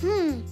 Hm.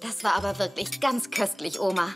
Das war aber wirklich ganz köstlich, Oma.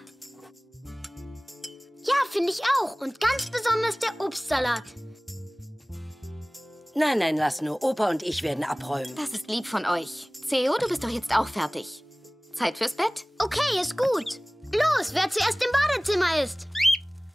Ja, finde ich auch. Und ganz besonders der Obstsalat. Nein, nein, lass nur. Opa und ich werden abräumen. Das ist lieb von euch. Theo, du bist doch jetzt auch fertig. Zeit fürs Bett? Okay, ist gut. Los, wer zuerst im Badezimmer ist.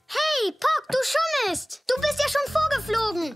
Hey, Pock, du schummelst. Du bist ja schon vorgeflogen.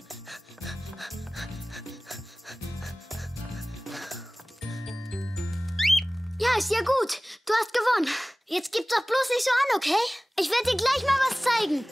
Ja, ist ja gut. Du hast gewonnen. Jetzt gib's doch bloß nicht so an, okay? Ich werde dir gleich mal was zeigen.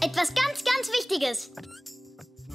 Etwas ganz, ganz Wichtiges.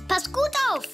Pass gut auf.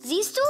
Siehst du?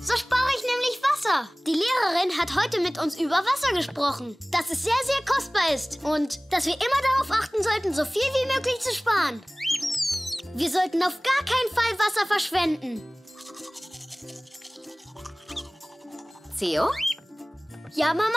So spare ich nämlich Wasser. Die Lehrerin hat heute mit uns über Wasser gesprochen. Dass es sehr, sehr kostbar ist. Und dass wir immer darauf achten sollten, so viel wie möglich zu sparen. Wir sollten auf gar keinen Fall Wasser verschwenden. Theo, Ja, Mama?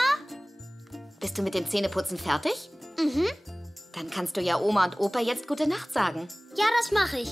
bist du mit dem Zähneputzen fertig? Mhm. Dann kannst du ja Oma und Opa jetzt gute Nacht sagen. Ja, das mache ich.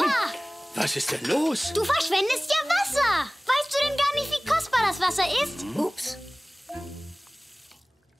Opa. Was ist denn los? Du verschwendest ja Wasser. Weißt du denn gar nicht, wie kostbar das Wasser ist? Ups.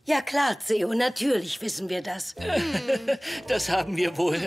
Ja klar, Theo, natürlich wissen wir das. Das haben wir wohl.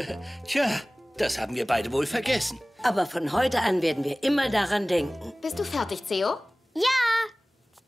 Tja, das haben wir beide wohl vergessen. Aber von heute an werden wir immer daran denken. Bist du fertig, Theo? Ja.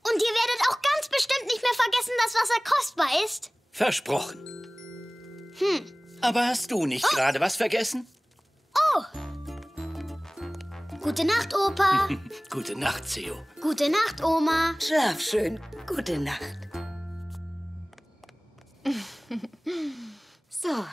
Und ihr werdet auch ganz bestimmt nicht mehr vergessen, dass Wasser kostbar ist. Versprochen. Hm. Aber hast du nicht gerade was vergessen? Oh. Gute Nacht, Opa. Gute Nacht, Theo. Gute Nacht, Oma. Schlaf schön. Gute Nacht. So.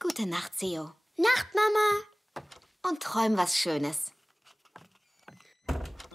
Gute Nacht, Theo. Nacht, Mama. Und träum was Schönes.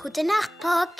Gute Nacht, Pock.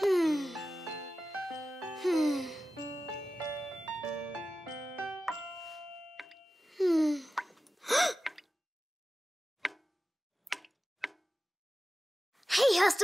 Hm. Hm.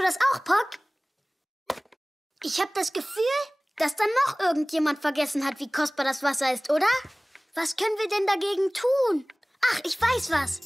Das auch, Pock? Ich habe das Gefühl, dass dann noch irgendjemand vergessen hat, wie kostbar das Wasser ist, oder? Was können wir denn dagegen tun? Ach, ich weiß was.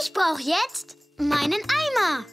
Ich brauche jetzt meinen Eimer.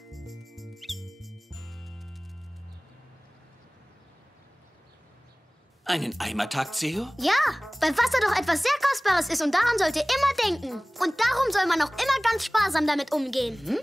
Einen Eimertag, Theo? Ja, weil Wasser doch etwas sehr Kostbares ist und daran sollte ihr immer denken. Und darum soll man auch immer ganz sparsam damit umgehen.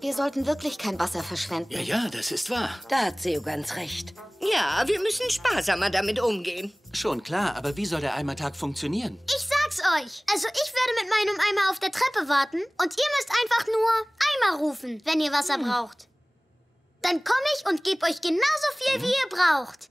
Wir sollten wirklich kein Wasser verschwenden. Ja, ja, das ist wahr. Da hat Theo ganz recht. Ja, wir müssen sparsamer damit umgehen. Schon klar, aber wie soll der Eimertag funktionieren? Ich sag's euch. Also ich werde mit meinem Eimer auf der Treppe warten und ihr müsst einfach nur Eimer rufen, wenn ihr Wasser braucht. Dann komme ich und gebe euch genauso viel, wie ihr braucht.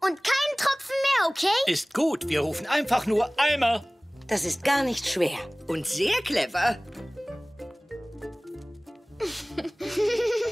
Und keinen Tropfen mehr, okay? Ist gut, wir rufen einfach nur Eimer. Das ist gar nicht schwer. Und sehr clever.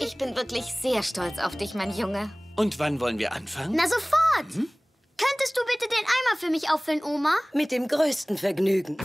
Ich bin wirklich sehr stolz auf dich, mein Junge. Und wann wollen wir anfangen? Na sofort. Könntest du bitte den Eimer für mich auffüllen, Oma? Mit dem größten Vergnügen.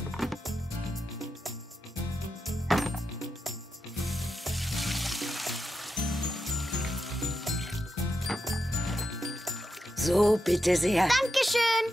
So, bitte sehr. Dankeschön.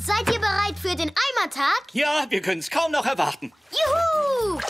Seid ihr bereit für den Eimertag? Ja, wir können es kaum noch erwarten. Juhu!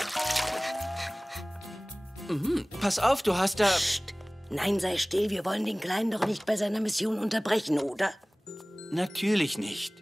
Pass auf, du hast da... Nein, sei still, wir wollen den Kleinen doch nicht bei seiner Mission unterbrechen, oder? Natürlich nicht.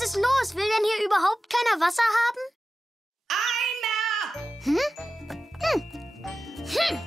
Was ist los? Will denn hier überhaupt keiner Wasser haben? Einer! Hm? Hm. Hm.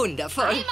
Wundervoll.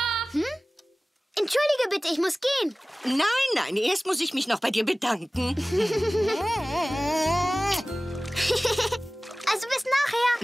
Entschuldige bitte, ich muss gehen. Nein, nein, erst muss ich mich noch bei dir bedanken. Also bis nachher.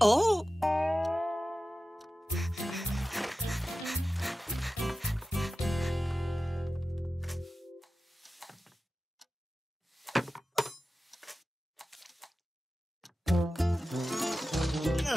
Oh, Sei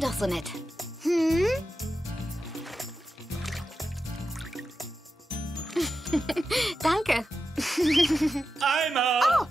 doch so nett. Hm? Danke. Eimer! Ach,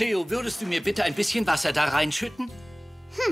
Theo, würdest du mir bitte ein bisschen Wasser da reinschütten?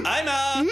Eimer!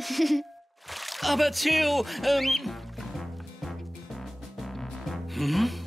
Aber Theo, ähm... Ich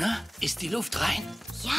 Na, ist die Luft rein? Ja.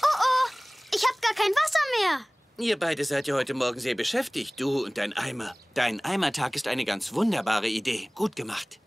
Oh oh, ich habe gar kein Wasser mehr. Ihr beide seid ja heute Morgen sehr beschäftigt, du und dein Eimer. Dein Eimertag ist eine ganz wunderbare Idee. Gut gemacht.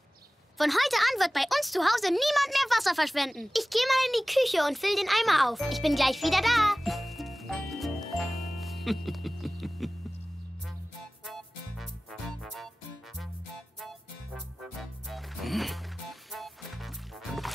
Von heute an wird bei uns zu Hause niemand mehr Wasser verschwenden. Ich gehe mal in die Küche und füll den Eimer auf. Ich bin gleich wieder da.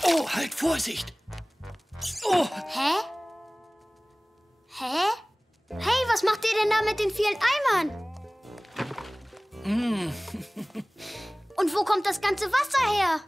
Oh, halt Vorsicht! Oh, Hä? Hä? Hey, was macht ihr denn da mit den vielen Eimern? Und wo kommt das ganze Wasser her?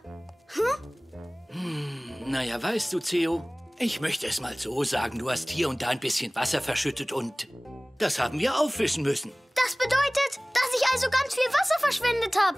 naja, weißt du, Theo, ich möchte es mal so sagen, du hast hier und da ein bisschen Wasser verschüttet und das haben wir aufwischen müssen. Das bedeutet, dass ich also ganz viel Wasser verschwendet habe.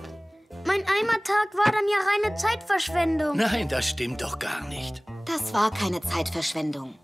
Mein Eimertag war dann ja reine Zeitverschwendung. Nein, das stimmt doch gar nicht. Das war keine Zeitverschwendung.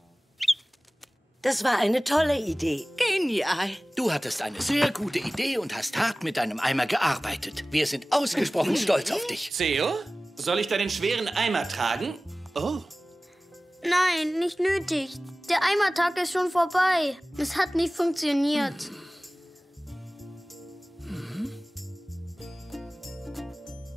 Das war eine tolle Idee. genial. Du hattest eine sehr gute Idee und hast hart mit deinem Eimer gearbeitet. Wir sind ausgesprochen stolz auf dich. Theo, soll ich deinen schweren Eimer tragen? Oh, Nein, nicht nötig. Der Eimertag ist schon vorbei. Es hat nicht funktioniert.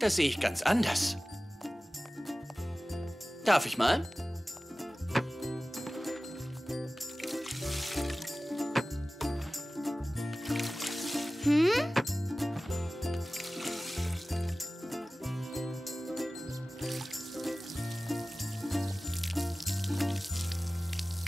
das sehe ich ganz anders. Darf ich mal?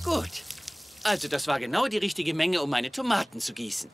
Gut. Also das war genau die richtige Menge, um meine Tomaten zu gießen.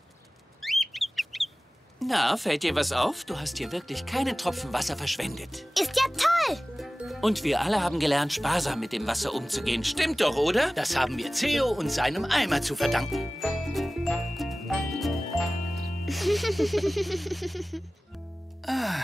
Na, fällt dir was auf? Du hast hier wirklich keinen Tropfen Wasser verschwendet. Ist ja toll. Und wir alle haben gelernt, sparsam mit dem Wasser umzugehen. Stimmt doch, oder? Das haben wir Theo und seinem Eimer zu verdanken. Ah.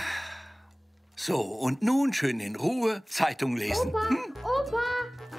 So, und nun schön in Ruhe Zeitung lesen. Opa,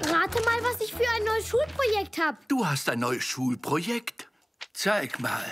rate mal, was ich für ein neues Schulprojekt habe. Du hast ein neues Schulprojekt? Zeig mal.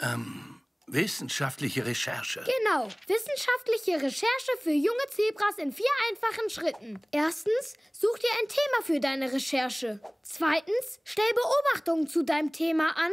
Ähm, wissenschaftliche Recherche. Genau, wissenschaftliche Recherche für junge Zebras in vier einfachen Schritten. Erstens, such dir ein Thema für deine Recherche. Zweitens, stell Beobachtungen zu deinem Thema an.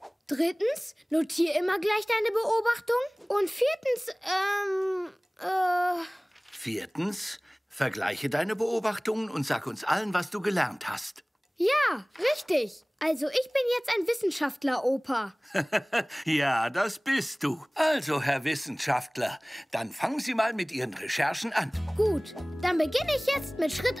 Drittens, notier immer gleich deine Beobachtung. Und viertens, ähm, äh... Viertens, vergleiche deine Beobachtungen und sag uns allen, was du gelernt hast. Ja, richtig. Also ich bin jetzt ein Wissenschaftler, Opa. Ja, das bist du. Also, Herr Wissenschaftler, dann fangen Sie mal mit Ihren Recherchen an. Gut, dann beginne ich jetzt mit Schritt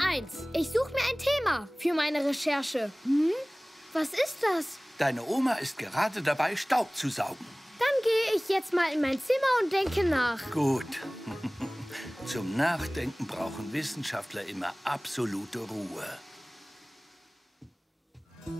1. Ich suche mir ein Thema für meine Recherche. Hm? Was ist das? Deine Oma ist gerade dabei, Staub zu saugen. Dann gehe ich jetzt mal in mein Zimmer und denke nach. Gut. Zum Nachdenken brauchen Wissenschaftler immer absolute Ruhe.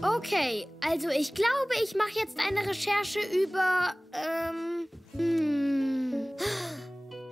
Okay, also ich glaube, ich mache jetzt eine Recherche über, ähm, hm.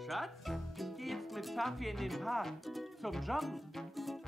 Schatz, ich gehe jetzt mit Safi in den Park. Zum Joggen.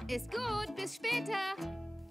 Ist gut, bis später.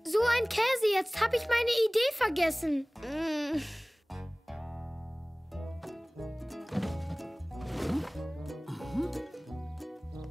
So ein Käse, jetzt habe ich meine Idee vergessen. Hm.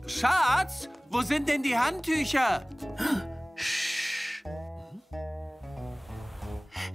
Schatz, wo sind denn die Handtücher?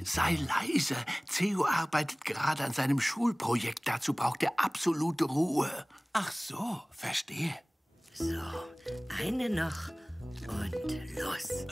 Sei leise. Theo arbeitet gerade an seinem Schulprojekt. Dazu braucht er absolute Ruhe. Ach so, verstehe. So, eine noch und los.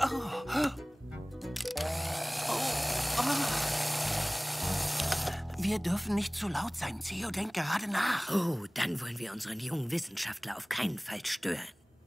Wir dürfen nicht zu laut sein. Theo denkt gerade nach. Oh, dann wollen wir unseren jungen Wissenschaftler auf keinen Fall stören.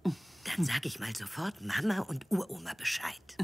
Dann sag ich mal sofort Mama und Uroma Bescheid.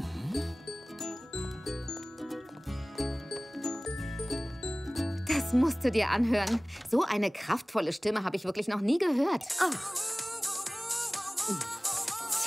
Das musst du dir anhören. So eine kraftvolle Stimme habe ich wirklich noch nie gehört.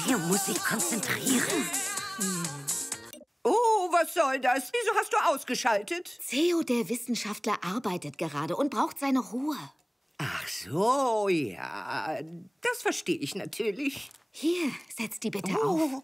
Theo muss sich konzentrieren. Oh, was soll das? Wieso hast du ausgeschaltet? Theo, der Wissenschaftler, arbeitet gerade und braucht seine Ruhe. Ach so, ja. Das verstehe ich natürlich. Hier, setz die bitte auf.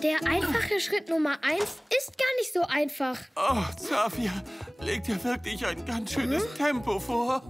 Der einfache Schritt Nummer 1 ist gar nicht so einfach. Oh, Zafia legt ja wirklich ein ganz schönes Tempo vor.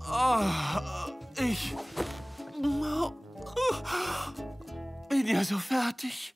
Oh, ich bin ja so fertig.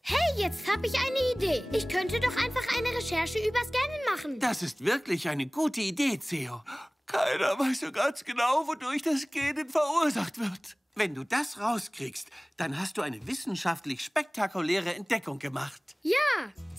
Hey, jetzt habe ich eine Idee. Ich könnte doch einfach eine Recherche über Scannen machen. Das ist wirklich eine gute Idee, Theo. Keiner weiß so ganz genau, wodurch das Genen verursacht wird. Wenn du das rauskriegst, dann hast du eine wissenschaftlich spektakuläre Entdeckung gemacht. Ja,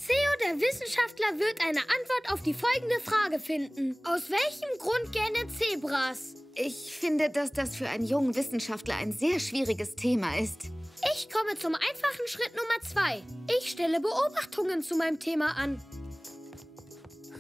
Theo, der Wissenschaftler, wird eine Antwort auf die folgende Frage finden. Aus welchem Grund gähnen Zebras? Ich finde, dass das für einen jungen Wissenschaftler ein sehr schwieriges Thema ist. Ich komme zum einfachen Schritt Nummer 2. Ich stelle Beobachtungen zu meinem Thema an.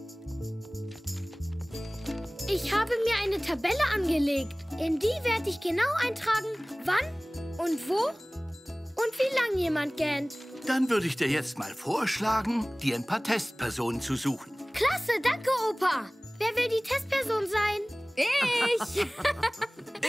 Ich habe mir eine Tabelle angelegt. In die werde ich genau eintragen, wann und wo und wie lang jemand gähnt. Dann würde ich dir jetzt mal vorschlagen, dir ein paar Testpersonen zu suchen. Klasse, danke, Opa. Wer will die Testperson sein? Ich!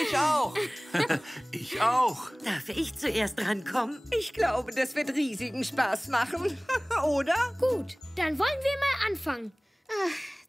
Ich auch. Ich auch. Darf ich zuerst rankommen? Ich glaube, das wird riesigen Spaß machen. Oder? Gut, dann wollen wir mal anfangen.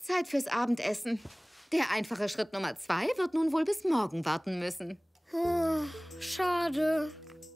Zeit fürs Abendessen. Der einfache Schritt Nummer zwei wird nun wohl bis morgen warten müssen. Oh, schade.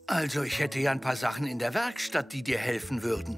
Also, ich hätte ja ein paar Sachen in der Werkstatt, die dir helfen würden.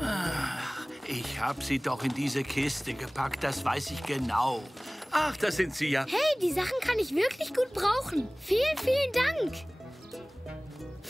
Ach, ich hab sie doch in diese Kiste gepackt, das weiß ich genau. Ach, da sind sie ja. Hey, die Sachen kann ich wirklich gut brauchen. Vielen, vielen Dank.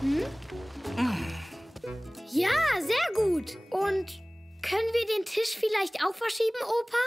hm? Ja, sehr gut. Und können wir den Tisch vielleicht auch verschieben, Opa?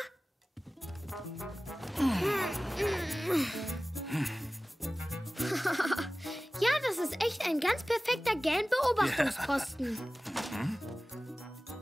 ja, das ist echt ein ganz perfekter Gan-Beobachtungsposten.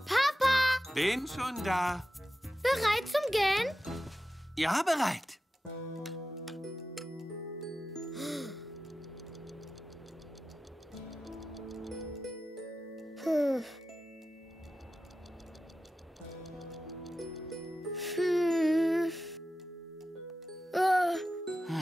Papa, Bin schon da. bereit zum Gan? Ja, bereit.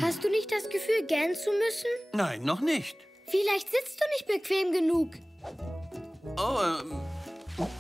Hast du nicht das Gefühl, gähnen zu müssen? Nein, noch nicht. Vielleicht sitzt du nicht bequem genug. Oh, ähm.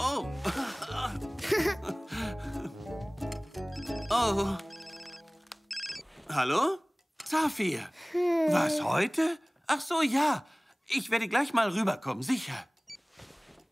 Oh. Oh. Hallo? Zafir. Was, heute? Ach so, ja. Ich werde gleich mal rüberkommen, sicher.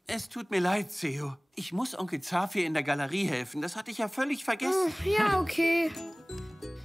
Es tut mir leid, Theo. Ich muss Onkel Zafir in der Galerie helfen. Das hatte ich ja völlig vergessen. Ja, okay.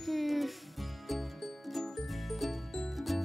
Hm.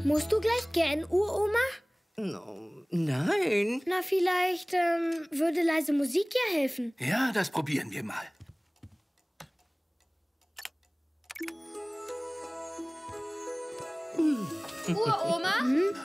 Musst du gleich gähnen, Uroma? No, nein. Na, vielleicht ähm, würde leise Musik ja helfen. Ja, das probieren wir mal. Uroma,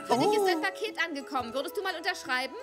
für dich ist dein Paket angekommen. Würdest du mal unterschreiben?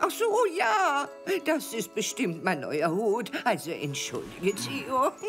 Ach so, ja. Das ist bestimmt mein neuer Hut. Also entschuldige, Theo.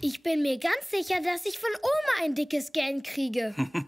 Ich bin mir ganz sicher, dass ich von Oma ein dickes Gähnen kriege.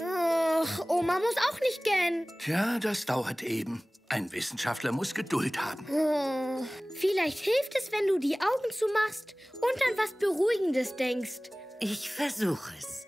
Ach, Oma muss auch nicht gähnen. Tja, das dauert eben. Ein Wissenschaftler muss Geduld haben. Oh, vielleicht hilft es, wenn du die Augen zumachst und an was Beruhigendes denkst. Ich versuche es.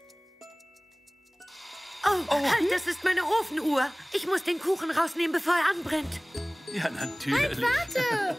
Oh, halt, das ist meine Ofenuhr. Ich muss den Kuchen rausnehmen, bevor er anbrennt. Ja, natürlich. Warte!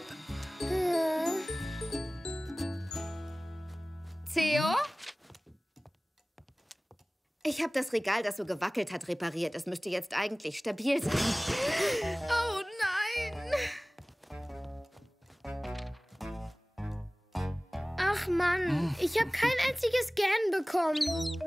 Oh. Theo? Ich habe das Regal, das so gewackelt hat, repariert. Es müsste jetzt eigentlich stabil sein. Oh nein! Ach Mann, ich habe kein einziges Gähnen bekommen.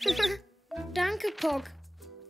Danke, Pock.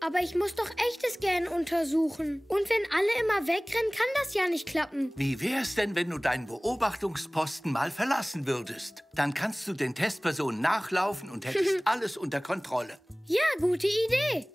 Aber ich muss doch echtes Gähnen untersuchen. Und wenn alle immer wegrennen, kann das ja nicht klappen. Wie wär's denn, wenn du deinen Beobachtungsposten mal verlassen würdest? Dann kannst du den Testpersonen nachlaufen und hättest alles unter Kontrolle. Ja, gute Idee.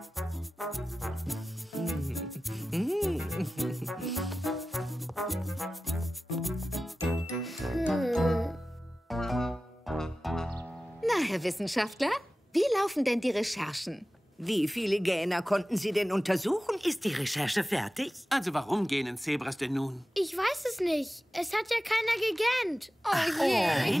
Wissenschaftler, wie laufen denn die Recherchen? Wie viele Gähner konnten Sie denn untersuchen? Ist die Recherche fertig? Also warum gähnen Zebras denn nun? Ich weiß es nicht. Es hat ja keiner gegähnt. Oh je.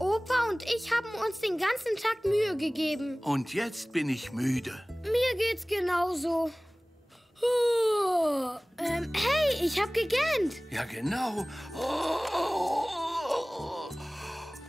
Opa und ich haben uns den ganzen Tag Mühe gegeben. Und jetzt bin ich müde. Mir geht's genauso. Oh, ähm, hey, ich hab gegähnt. Ja, genau. Oh,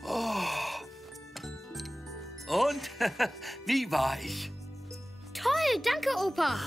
oh. Und wie war ich? Toll, danke, Opa.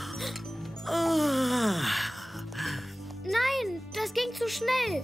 Nein, das ging zu schnell.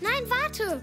Nein, warte.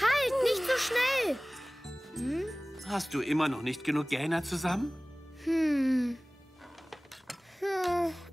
Halt, nicht so schnell. Hast du immer noch nicht genug Gähner zusammen? Hm.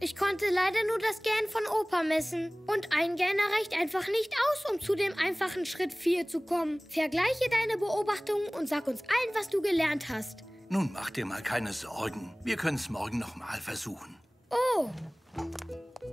Ich konnte leider nur das Gähnen von Opa messen. Und ein Gähner reicht einfach nicht aus, um zu dem einfachen Schritt 4 zu kommen. Vergleiche deine Beobachtungen und sag uns allen, was du gelernt hast. Nun mach dir mal keine Sorgen. Wir können es morgen noch mal versuchen. Oh,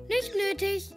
nicht nötig.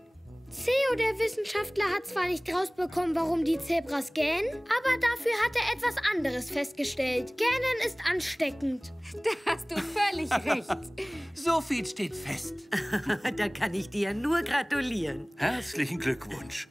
Theo, der Wissenschaftler, hat zwar nicht rausbekommen, warum die Zebras gähnen, aber dafür hat er etwas anderes festgestellt. Gähnen ist ansteckend. Da hast du völlig recht. So viel steht fest. da kann ich dir nur gratulieren. Herzlichen Glückwunsch.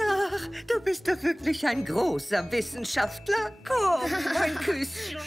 Ach, du bist doch wirklich ein großer Wissenschaftler. Komm, ein Küsschen.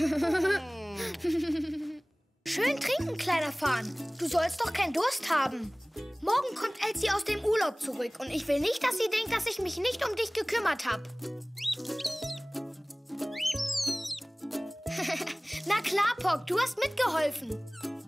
Schön trinken, kleiner Fahn. Du sollst doch keinen Durst haben. Morgen kommt Elsie aus dem Urlaub zurück und ich will nicht, dass sie denkt, dass ich mich nicht um dich gekümmert habe. Na klar, Pock, du hast mitgeholfen.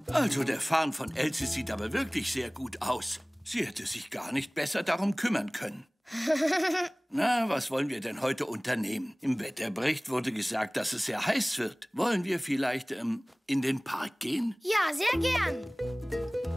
Also der Farn von Elsie sieht aber wirklich sehr gut aus. Sie hätte sich gar nicht besser darum kümmern können. Na, was wollen wir denn heute unternehmen? Im Wetterbericht wurde gesagt, dass es sehr heiß wird. Wollen wir vielleicht ähm, in den Park gehen? Ja, sehr gern.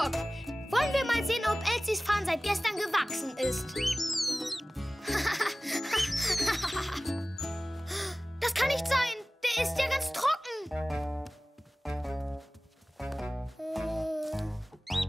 Pop. Wollen wir mal sehen, ob Elsies Fahren seit gestern gewachsen ist. Das kann nicht sein. Der ist ja ganz trocken.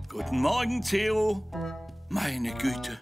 Guten Morgen, Theo. Meine Güte.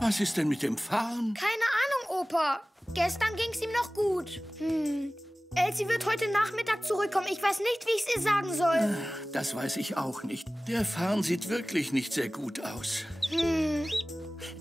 Was ist denn mit dem Fahren? Keine Ahnung, Opa. Gestern ging's ihm noch gut. Hm. Elsie wird heute Nachmittag zurückkommen. Ich weiß nicht, wie ich es ihr sagen soll. Das weiß ich auch nicht. Der Farn sieht wirklich nicht sehr gut aus.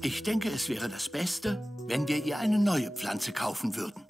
Ich denke, es wäre das Beste, wenn wir ihr eine neue Pflanze kaufen würden.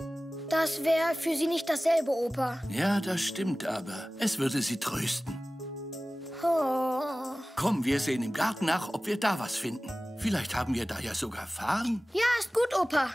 Das wäre für sie nicht dasselbe, Opa. Ja, das stimmt aber. Es würde sie trösten. Oh. Komm, wir sehen im Garten nach, ob wir da was finden. Vielleicht haben wir da ja sogar Farn. Ja, ist gut, Opa.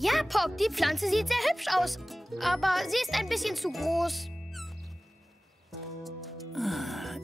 Ja, Pop, die Pflanze sieht sehr hübsch aus. Aber sie ist ein bisschen zu groß.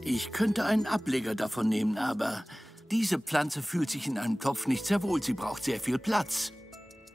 Ich könnte einen Ableger davon nehmen, aber diese Pflanze fühlt sich in einem Topf nicht sehr wohl. Sie braucht sehr viel Platz.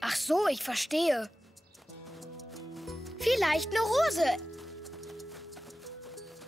Ach so, ich verstehe. Vielleicht eine Rose.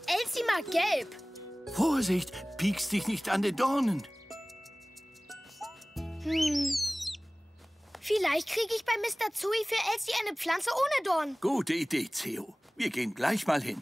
Elsie mag gelb. Vorsicht, piekst dich nicht an den Dornen. Hm. Vielleicht kriege ich bei Mr. Zui für Elsie eine Pflanze ohne Dorn. Gute Idee, Theo. Wir gehen gleich mal hin.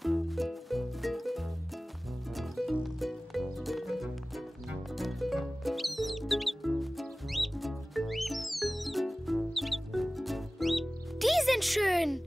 Die sind schön.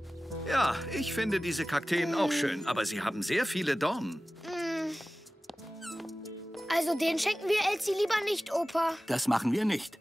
Ja, ich finde diese Kakteen auch schön, aber sie haben sehr viele Dornen. Also den schenken wir Elsie lieber nicht, Opa. Das machen wir nicht.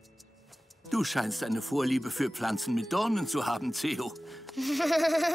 Du scheinst eine Vorliebe für Pflanzen mit Dornen zu haben, Theo.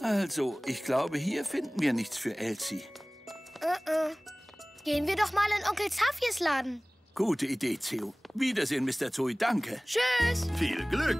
Also, ich glaube, hier finden wir nichts für Elsie. Gehen wir doch mal in Onkel Zafirs Laden. Gute Idee, Theo. Wiedersehen, Mr. Zoe, danke. Tschüss. Viel Glück!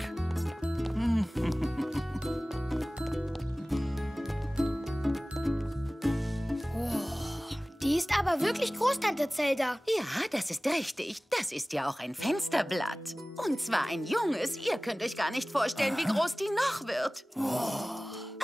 Aber wirklich groß, Tante Zelda. Ja, das ist richtig. Das ist ja auch ein Fensterblatt. Und zwar ein junges. Ihr könnt euch gar nicht vorstellen, wie groß die noch wird.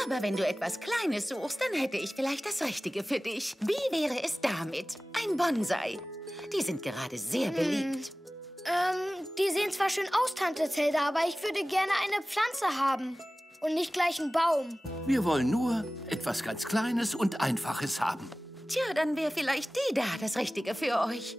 Aber wenn du etwas Kleines suchst, dann hätte ich vielleicht das Richtige für dich. Wie wäre es damit? Ein Bonsai. Die sind gerade sehr beliebt. Ähm, die sehen zwar schön aus, Tante Zelda, aber ich würde gerne eine Pflanze haben. Und nicht gleich einen Baum. Wir wollen nur etwas ganz Kleines und Einfaches haben. Tja, dann wäre vielleicht die da das Richtige für euch.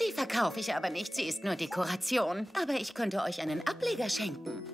Die verkaufe ich aber nicht, sie ist nur Dekoration. Aber ich könnte euch einen Ableger schenken.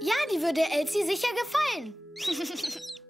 Ja, die würde Elsie sicher gefallen.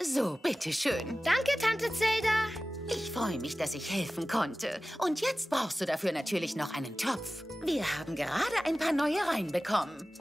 So, bitteschön. Danke, Tante Zelda. Ich freue mich, dass ich helfen konnte. Und jetzt brauchst du dafür natürlich noch einen Topf. Wir haben gerade ein paar neue reinbekommen.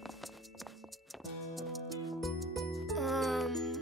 Ähm,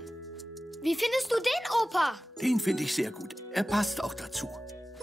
wie findest du den, Opa? Den finde ich sehr gut. Er passt auch dazu.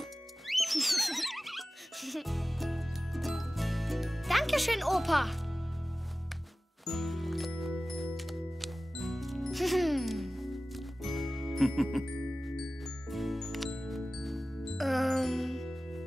Dankeschön, Opa. ähm,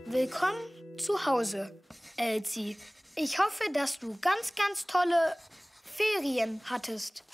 willkommen zu Hause, Elsie. Ich hoffe, dass du ganz, ganz tolle Ferien hattest.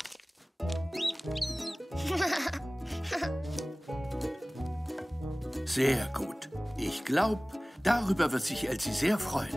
Sehr gut. Ich glaube, darüber wird sich Elsie sehr freuen.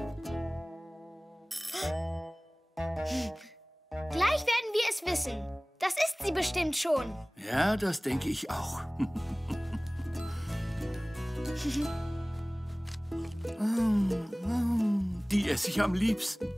Gleich werden wir es wissen. Das ist sie bestimmt schon. Ja, das denke ich auch. Die esse ich am liebsten.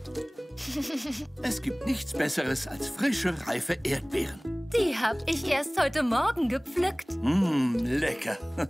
Es gibt nichts Besseres als frische, reife Erdbeeren. Die habe ich erst heute Morgen gepflückt. Mmm, lecker.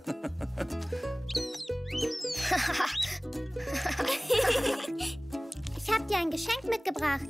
Ich habe dir ein Geschenk mitgebracht.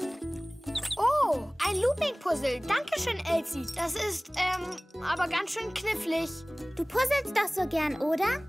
Oh, ein Looping-Puzzle. Dankeschön, Elsie. Das ist, ähm, aber ganz schön knifflig. Du puzzelst doch so gern, oder?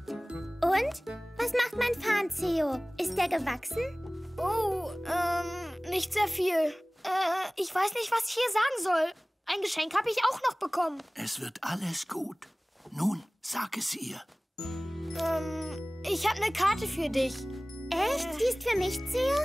Und? Was macht mein Fahnen, Theo? Ist der gewachsen? Oh, ähm, nicht sehr viel. Äh, ich weiß nicht, was ich hier sagen soll. Ein Geschenk habe ich auch noch bekommen. Es wird alles gut. Nun, sag es ihr. Ähm, ich habe eine Karte für dich. Echt? Die ist für mich, Theo?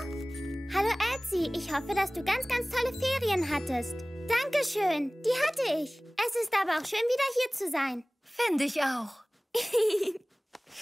Hallo, Elsie. Ich hoffe, dass du ganz, ganz tolle Ferien hattest. Dankeschön. Die hatte ich. Es ist aber auch schön, wieder hier zu sein. Finde ich auch.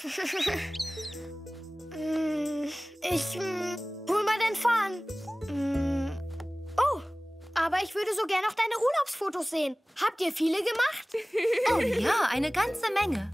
Mm, ich mm, hol mal den Fahnen. Mm, oh, aber ich würde so gern noch deine Urlaubsfotos sehen. Habt ihr viele gemacht? Oh ja, eine ganze Menge.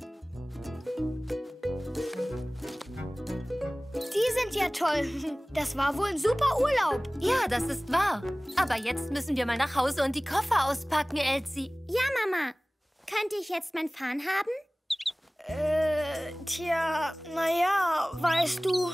Die sind ja toll. Das war wohl ein super Urlaub. Ja, das ist wahr. Aber jetzt müssen wir mal nach Hause und die Koffer auspacken, Elsie. Ja, Mama. Könnte ich jetzt mein Fahnen haben? Äh, tja, naja, weißt du.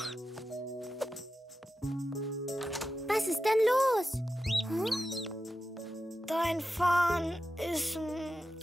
Was ist denn los? Hm? Dein Fahnen ist. Äh...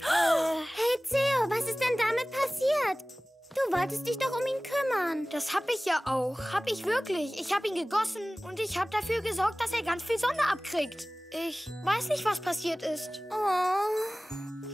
Hey, Theo, was ist denn damit passiert? Du wolltest dich doch um ihn kümmern. Das hab ich ja auch. Hab ich wirklich. Ich hab ihn gegossen und ich hab dafür gesorgt, dass er ganz viel Sonne abkriegt. Ich weiß nicht, was passiert ist. Oh. Hm.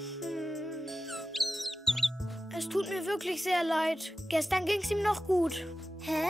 Es tut mir wirklich sehr leid. Gestern ging's ihm noch gut. Hä?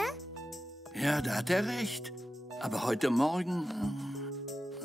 Ja, da hat er recht. Aber heute Morgen...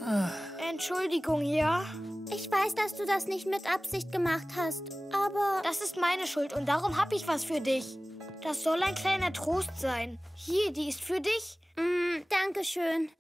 Äh. Entschuldigung, ja? Ich weiß, dass du das nicht mit Absicht gemacht hast, aber... Das ist meine Schuld und darum habe ich was für dich. Das soll ein kleiner Trost sein. Hier, die ist für dich. Mm, Dankeschön.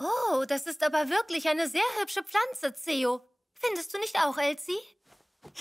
Oh, das ist aber wirklich eine sehr hübsche Pflanze, Theo. Findest du nicht auch, Elsie?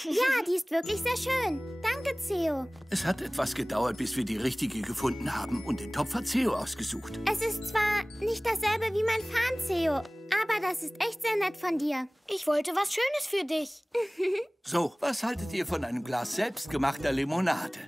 Ja, die ist wirklich sehr schön. Danke, Theo. Es hat etwas gedauert, bis wir die richtige gefunden haben. Und den Topf hat Theo ausgesucht. Es ist zwar nicht dasselbe wie mein Fahnen, Theo, aber das ist echt sehr nett von dir. Ich wollte was Schönes für dich. so, was haltet ihr von einem Glas selbstgemachter Limonade?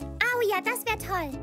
Oh ja, das wäre toll.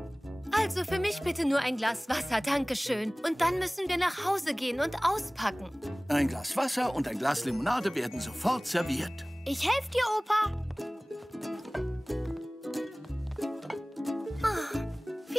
Also für mich bitte nur ein Glas Wasser, Dankeschön. Und dann müssen wir nach Hause gehen und auspacken. Ein Glas Wasser und ein Glas Limonade werden sofort serviert. Ich helfe dir, Opa.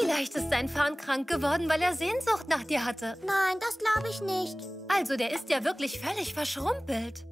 Vielleicht ist sein Fahn krank geworden, weil er Sehnsucht nach dir hatte. Nein, das glaube ich nicht. Also, der ist ja wirklich völlig verschrumpelt.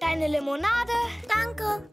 Deine Limonade. Danke.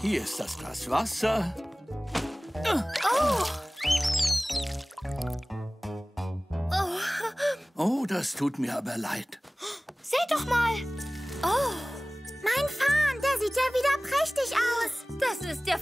Hier ist das Glas Wasser. Oh! Oh, oh das tut mir aber leid. Seht doch mal. Oh! Mein Fahnen, der sieht ja wieder prächtig aus. Das ist ja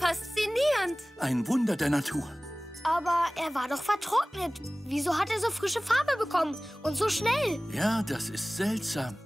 faszinierend. Ein Wunder der Natur. Aber er war doch vertrocknet. Wieso hat er so frische Farbe bekommen und so schnell? Ja, das ist seltsam.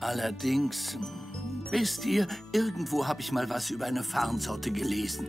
Allerdings, wisst ihr, irgendwo habe ich mal was über eine Farnsorte gelesen.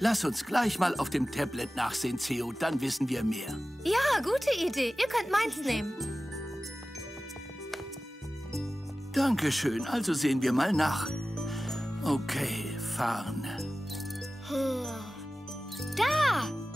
Lass uns gleich mal auf dem Tablet nachsehen, Theo, dann wissen wir mehr. Ja, gute Idee. Ihr könnt meins nehmen. Dankeschön, also sehen wir mal nach. Okay, Farn.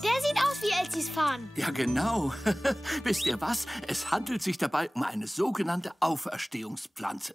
Der sieht aus wie Elsies Fahnen. Ja, genau. Wisst ihr was? Es handelt sich dabei um eine sogenannte Auferstehungspflanze.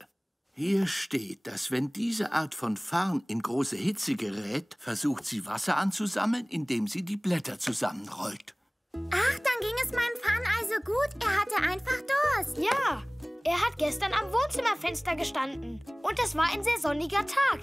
Hier steht, dass wenn diese Art von Farn in große Hitze gerät, versucht sie Wasser anzusammeln, indem sie die Blätter zusammenrollt. Ach, dann ging es meinem Fahnen also gut. Er hatte einfach Durst. Ja, er hat gestern am Wohnzimmerfenster gestanden. Und es war ein sehr sonniger Tag.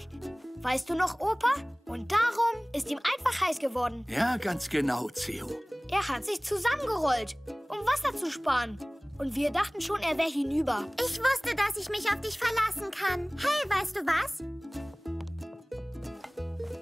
Weißt du noch, Opa? Und darum ist ihm einfach heiß geworden. Ja, ganz genau, Theo. Er hat sich zusammengerollt, um Wasser zu sparen. Und wir dachten schon, er wäre hinüber. Ich wusste, dass ich mich auf dich verlassen kann. Hey, weißt du was?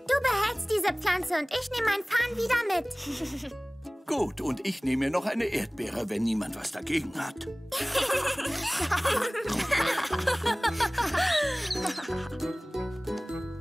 Du behältst diese Pflanze und ich nehme meinen Fahnen wieder mit. Gut, und ich nehme mir noch eine Erdbeere, wenn niemand was dagegen hat.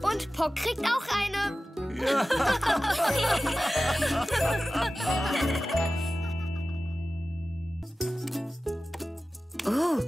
Und Pock kriegt auch eine. Ja. oh.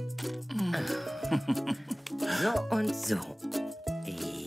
So und so.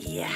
Ja.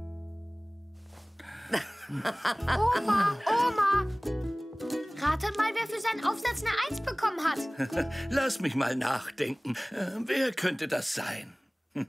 Oma, Oma. Ratet mal, wer für seinen Aufsatz eine Eins bekommen hat. Lass mich mal nachdenken. Äh, wer könnte das sein?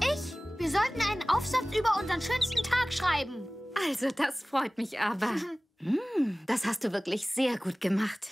Ich? Wir sollten einen Aufsatz über unseren schönsten Tag schreiben. Also, das freut mich aber. Hm, das hast du wirklich sehr gut gemacht.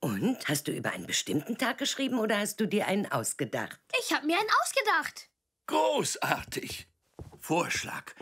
Und? Hast du über einen bestimmten Tag geschrieben oder hast du dir einen ausgedacht? Ich habe mir einen ausgedacht. Großartig. Vorschlag.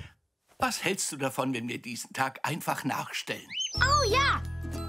Was hältst du davon, wenn wir diesen Tag einfach nachstellen? Oh ja,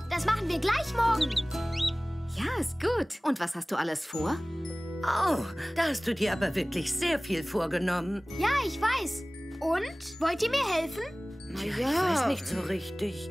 das machen wir gleich morgen. Ja, ist gut. Und was hast du alles vor? Oh, da hast du dir aber wirklich sehr viel vorgenommen. Ja, ich weiß. Und? Wollt ihr mir helfen? Na ja. Ich weiß nicht so richtig.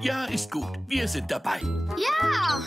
Ja, ist gut. Wir sind dabei. Ja!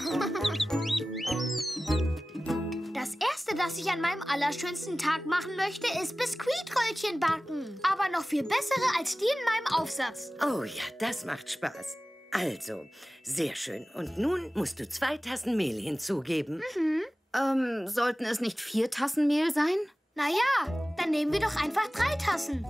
Das Erste, das ich an meinem allerschönsten Tag machen möchte, ist Biskuitröllchen backen. Aber noch viel bessere als die in meinem Aufsatz. Oh ja, das macht Spaß. Also, sehr schön. Und nun musst du zwei Tassen Mehl hinzugeben. Mhm. Ähm, sollten es nicht vier Tassen Mehl sein? Na ja, dann nehmen wir doch einfach drei Tassen.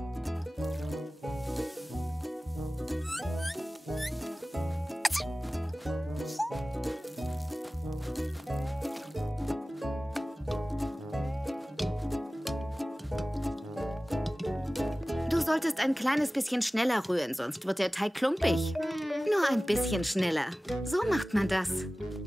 Solltest ein kleines bisschen schneller rühren, sonst wird der Teig klumpig. Nur ein bisschen schneller. So macht man das.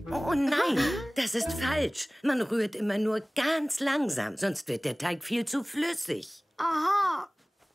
Oh nein, das ist falsch. Man rührt immer nur ganz langsam, sonst wird der Teig viel zu flüssig. Aha,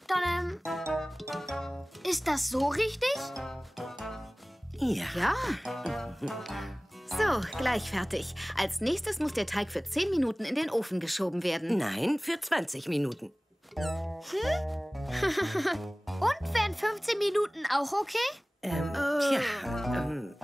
dann ähm, ist das so richtig? Ja. Ja. So, gleich fertig. Als nächstes muss der Teig für 10 Minuten in den Ofen geschoben werden. Nein, für 20 Minuten. Hm? Und wären 15 Minuten auch okay? Ähm, tja, ähm.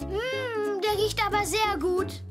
Mmh, der riecht aber sehr gut.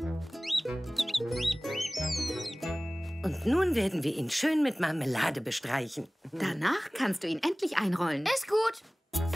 Und nun werden wir ihn schön mit Marmelade bestreichen. Danach kannst du ihn endlich einrollen. Ist gut.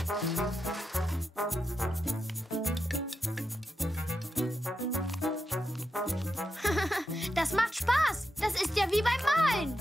das macht Spaß. Das ist ja wie beim Malen.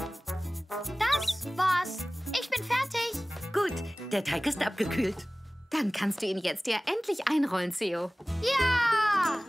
Das war's. Ich bin fertig. Gut, der Teig ist abgekühlt. Dann kannst du ihn jetzt ja endlich einrollen, Theo. Ja!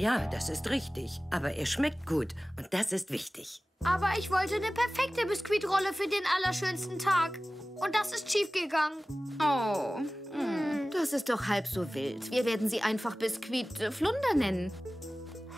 Ja, das ist richtig. Aber er schmeckt gut und das ist wichtig. Aber ich wollte eine perfekte Biskuitrolle für den allerschönsten Tag. Und das ist schiefgegangen. Oh, hm. das ist doch halb so wild. Wir werden sie einfach Biskuit äh, Flunder nennen.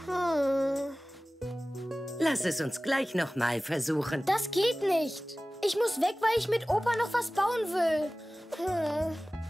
Hm. Lass es uns gleich noch mal versuchen. Das geht nicht. Ich muss weg, weil ich mit Opa noch was bauen will. Hm.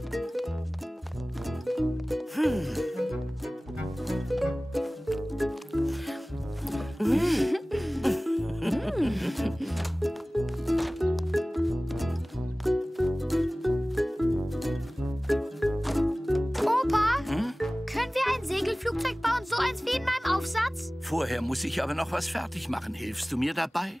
Vorher muss ich aber noch was fertig machen. Hilfst du mir dabei?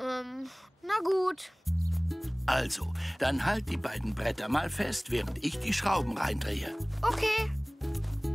Ähm, na gut. Also, dann halt die beiden Bretter mal fest, während ich die Schrauben reindrehe. Okay.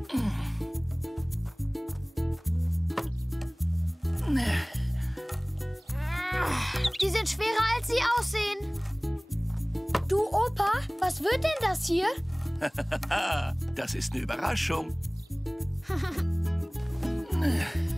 Die sind schwerer, als sie aussehen. Du, Opa, was wird denn das hier? das ist eine Überraschung.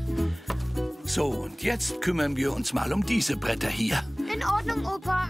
So, und jetzt kümmern wir uns mal um diese Bretter hier. In Ordnung, Opa.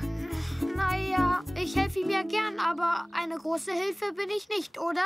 Naja, ich helfe ihm ja gern, aber eine große Hilfe bin ich nicht, oder?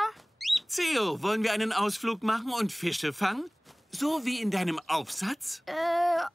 Theo, wollen wir einen Ausflug machen und Fische fangen? So wie in deinem Aufsatz? Äh,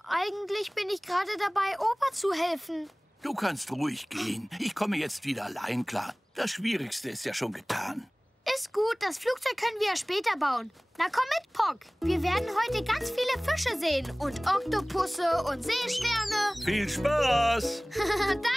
eigentlich bin ich gerade dabei, Opa zu helfen. Du kannst ruhig gehen. Ich komme jetzt wieder allein klar. Das Schwierigste ist ja schon getan. Ist gut, das Flugzeug können wir ja später bauen. Na komm mit, Pock. Wir werden heute ganz viele Fische sehen und Oktopusse und Seesterne. Viel Spaß!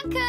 Danke.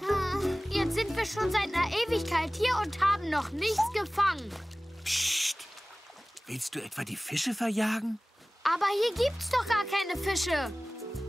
Hm, Jetzt sind wir schon seit einer Ewigkeit hier und haben noch nichts gefangen. Psst! Willst du etwa die Fische verjagen? Aber hier gibt's doch gar keine Fische.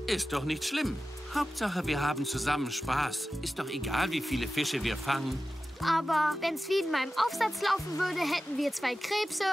Ist doch nicht schlimm. Hauptsache, wir haben zusammen Spaß. Ist doch egal, wie viele Fische wir fangen. Aber wenn's wie in meinem Aufsatz laufen würde, hätten wir zwei Krebse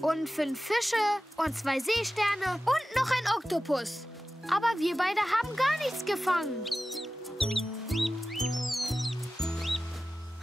und fünf Fische und zwei Seesterne und noch ein Oktopus. Aber wir beide haben gar nichts gefangen.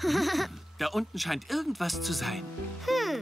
Da unten scheint irgendwas zu sein. Hm.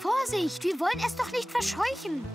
Vorsicht, wir wollen es doch nicht verscheuchen.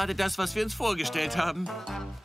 Gerade das, was wir uns vorgestellt haben.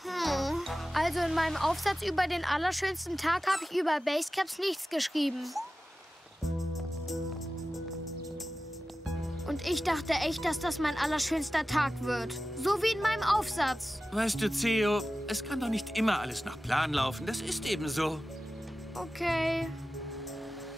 Hm. Also in meinem Aufsatz über den allerschönsten Tag habe ich über Basecaps nichts geschrieben. Und ich dachte echt, dass das mein allerschönster Tag wird. So wie in meinem Aufsatz. Weißt du, Theo, es kann doch nicht immer alles nach Plan laufen. Das ist eben so. Okay.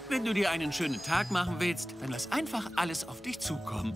Wenn du dir einen schönen Tag machen willst, dann lass einfach alles auf dich zukommen.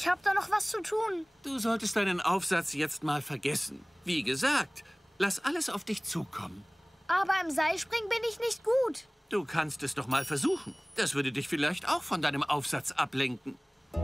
Ich habe da noch was zu tun. Du solltest deinen Aufsatz jetzt mal vergessen. Wie gesagt, lass alles auf dich zukommen. Aber im Seilspringen bin ich nicht gut. Du kannst es doch mal versuchen. Das würde dich vielleicht auch von deinem Aufsatz ablenken.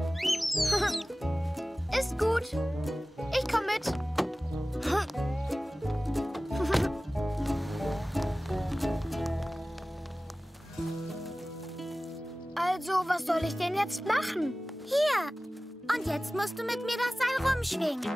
Ist gut. Ich komme mit. Also, was soll ich denn jetzt machen? Hier. Und jetzt musst du mit mir das Seil rumschwingen.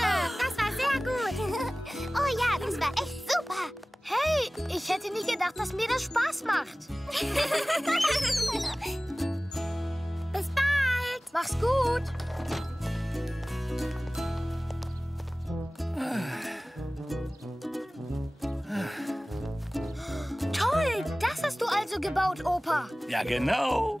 Ja, genau.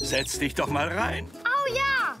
Setz dich doch mal rein. Oh ja.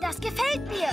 Das gefällt mir.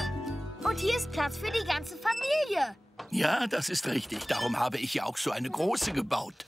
Und hier ist Platz für die ganze Familie. Ja, das ist richtig. Darum habe ich ja auch so eine große gebaut.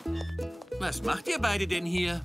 Was macht ihr beide denn hier?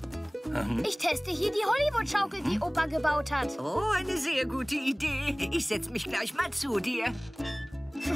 Ich teste hier die Hollywood-Schaukel, die Opa gebaut hat. Oh, eine sehr gute Idee. Ich setze mich gleich mal zu dir.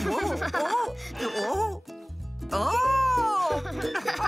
Oh, oh, oh. Oh!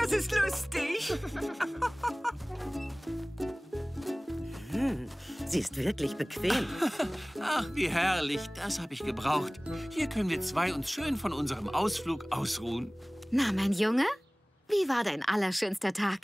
Das ist lustig. Hm, sie ist wirklich bequem. Ach, wie herrlich. Das habe ich gebraucht. Hier können wir zwei uns schön von unserem Ausflug ausruhen. Na, mein Junge, wie war dein allerschönster Tag?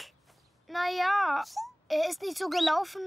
Naja, er ist nicht so gelaufen,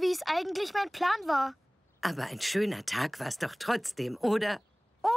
wie es eigentlich mein Plan war. Aber ein schöner Tag war es doch trotzdem, oder?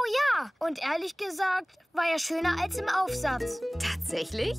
Ja, und ehrlich gesagt, war er schöner als im Aufsatz. Tatsächlich?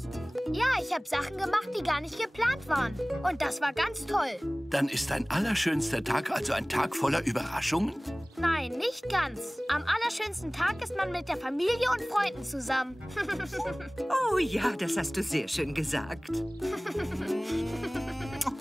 Ja, ich habe Sachen gemacht, die gar nicht geplant waren. Und das war ganz toll. Dann ist dein allerschönster Tag also ein Tag voller Überraschungen? Nein, nicht ganz. Am allerschönsten Tag ist man mit der Familie und Freunden zusammen. Oh ja, das hast du sehr schön gesagt.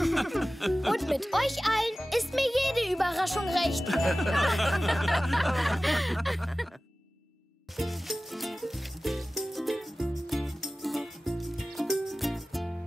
und mit euch allen ist mir jede Überraschung recht.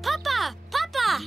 Papa, Papa!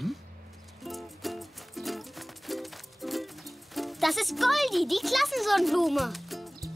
Das ist Goldi, die Klassensonnenblume.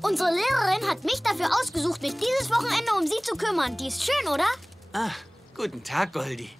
Unsere Lehrerin hat mich dafür ausgesucht, mich dieses Wochenende um sie zu kümmern. Die ist schön, oder? Ah, guten Tag, Goldi.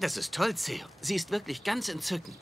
Das ist toll, Theo. Sie ist wirklich ganz entzückend.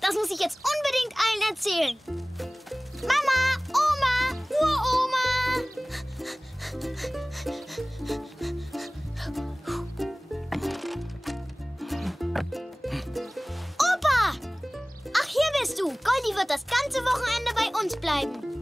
Das muss ich jetzt unbedingt allen erzählen. Mama, Oma, Uroma. Opa! Ach, hier bist du. Goldie wird das ganze Wochenende bei uns bleiben.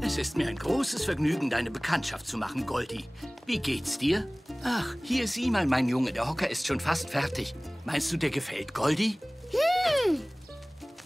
Es ist mir ein großes Vergnügen, deine Bekanntschaft zu machen, Goldie. Wie geht's dir? Ach, hier sieh mal, mein Junge, der Hocker ist schon fast fertig. Meinst du, der gefällt Goldie? Hm.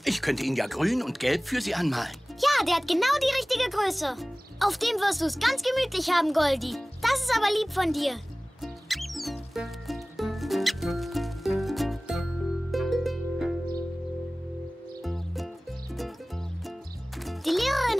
Ich könnte ihn ja grün und gelb für sie anmalen. Ja, der hat genau die richtige Größe. Auf dem wirst du es ganz gemütlich haben, Goldie. Das ist aber lieb von dir.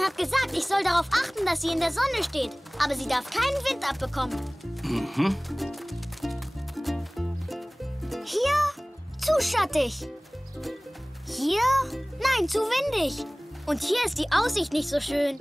Lehrerin hat gesagt, ich soll darauf achten, dass sie in der Sonne steht. Aber sie darf keinen Wind abbekommen. Mhm. Hier zu schattig. Hier? Nein, zu windig. Und hier ist die Aussicht nicht so schön.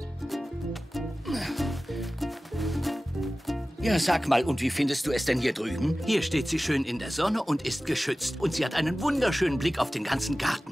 Ja, sag mal, und wie findest du es denn hier drüben? Hier steht sie schön in der Sonne und ist geschützt. Und sie hat einen wunderschönen Blick auf den ganzen Garten.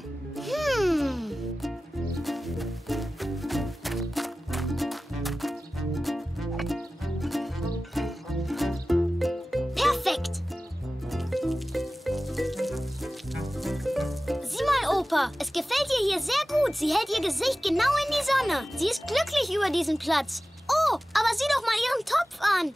Sie hält ihr Gesicht genau in die Sonne. Sie ist glücklich über diesen Platz. Oh, aber sieh doch mal ihren Topf an.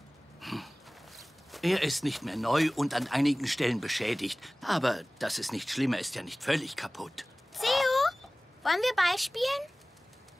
Er ist nicht mehr neu und an einigen Stellen beschädigt. Aber das ist nicht schlimm, er ist ja nicht völlig kaputt. Theo, wollen wir Ball spielen?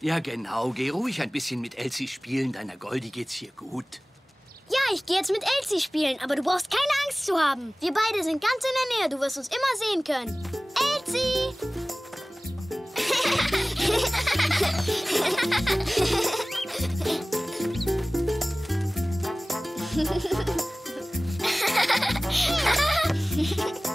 Ja, genau. Geh ruhig ein bisschen mit Elsie spielen. Deiner Goldie geht's hier gut. Ja, ich gehe jetzt mit Elsie spielen, aber du brauchst keine Angst zu haben. Wir beide sind ganz in der Nähe. Du wirst uns immer sehen können. Elsie!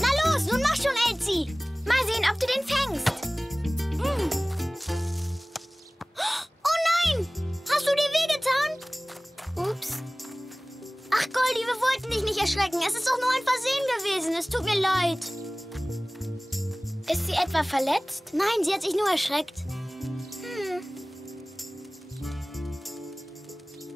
Na los, nun mach schon, Elsie. Mal sehen, ob du den fängst. Hm. Oh nein! Hast du dir wehgetan? Ups. Ach, Goldie, wir wollten dich nicht erschrecken. Es ist doch nur ein Versehen gewesen. Es tut mir leid. Ist sie etwa verletzt? Nein, sie hat sich nur erschreckt. Hm.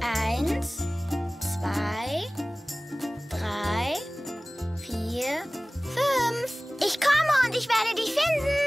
Eins, zwei, drei, vier, fünf. Ich komme und ich werde dich finden.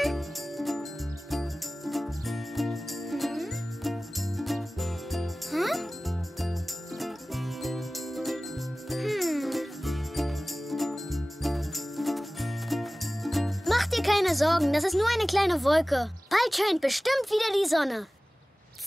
Das ist nur eine kleine Wolke. Bald scheint bestimmt wieder die Sonne.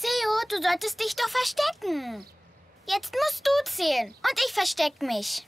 Theo, du solltest dich doch verstecken. Jetzt musst du zählen und ich versteck mich.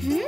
hm?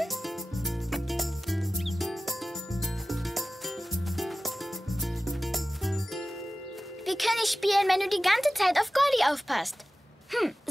Wie kann ich spielen, wenn du die ganze Zeit auf Goldie aufpasst?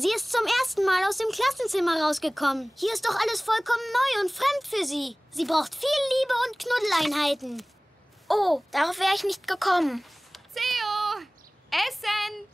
Sie ist zum ersten Mal aus dem Klassenzimmer rausgekommen. Hier ist doch alles vollkommen neu und fremd für sie. Sie braucht viel Liebe und Knuddeleinheiten. Oh, darauf wäre ich nicht gekommen. Theo, Essen!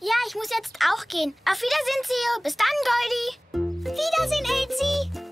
Ja, ich muss jetzt auch gehen. Auf Wiedersehen, Theo. Bis dann, Goldie. Wiedersehen, Elsie.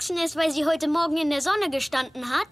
Gewachsen ist, weil sie heute Morgen in der Sonne gestanden hat?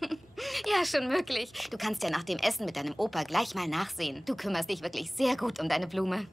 Ja, schon möglich. Du kannst ja nach dem Essen mit deinem Opa gleich mal nachsehen. Du kümmerst dich wirklich sehr gut um deine Blume.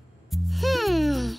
Hm.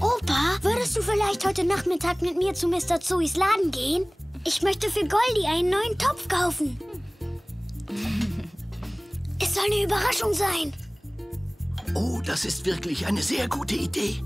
Opa, würdest du vielleicht heute Nachmittag mit mir zu Mr. Zoes Laden gehen? Ich möchte für Goldie einen neuen Topf kaufen. Es soll eine Überraschung sein. Oh, das ist wirklich eine sehr gute Idee.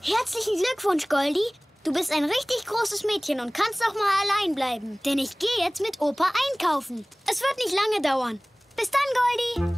Herzlichen Glückwunsch, Goldie. Du bist ein richtig großes Mädchen und kannst auch mal allein bleiben. Denn ich gehe jetzt mit Opa einkaufen. Es wird nicht lange dauern. Bis dann, Goldie.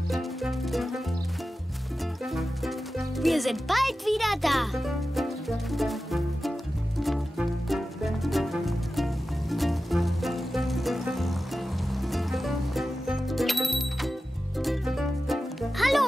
Wir sind bald wieder da.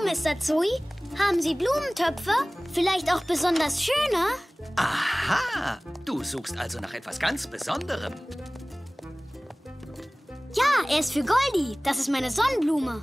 Mr. Zoe. Haben Sie Blumentöpfe? Vielleicht auch besonders schöne? Aha, du suchst also nach etwas ganz Besonderem. Ja, er ist für Goldie. Das ist meine Sonnenblume.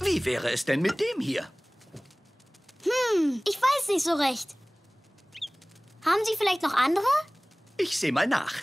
Wie wäre es denn mit dem hier? Hm, ich weiß nicht so recht. Haben Sie vielleicht noch andere? Ich sehe mal nach.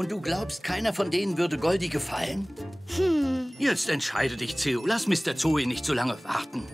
Und du glaubst, keiner von denen würde Goldie gefallen? Hm, Jetzt entscheide dich, Theo. Lass Mr. Zoe nicht so lange warten.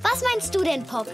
was meinst du denn, Pop?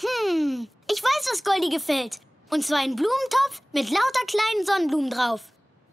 Hm, ich weiß, was Goldie gefällt. Und zwar ein Blumentopf mit lauter kleinen Sonnenblumen drauf.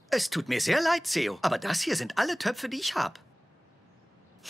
Es tut mir sehr leid, Theo, aber das hier sind alle Töpfe, die ich habe.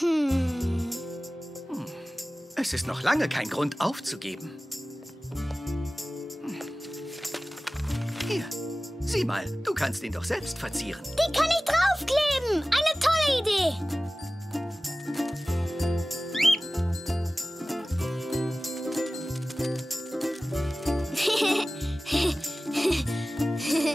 Hm, Es ist noch lange kein Grund aufzugeben. Hm. Hier, sieh mal, du kannst ihn doch selbst verzieren. die kann ich draufkleben. Eine tolle Idee.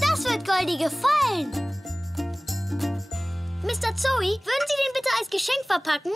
Das wird Goldie gefallen. Mr. Zoe, würden Sie den bitte als Geschenk verpacken?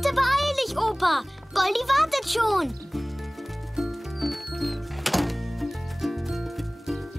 Bitte beeil dich, Opa. Goldie wartet schon.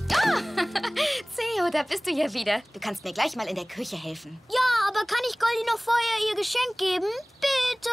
Theo, da bist du ja wieder. Du kannst mir gleich mal in der Küche helfen. Ja, aber kann ich Goldie noch vorher ihr Geschenk geben? Bitte.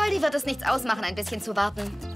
Goldie wird es nichts ausmachen, ein bisschen zu warten.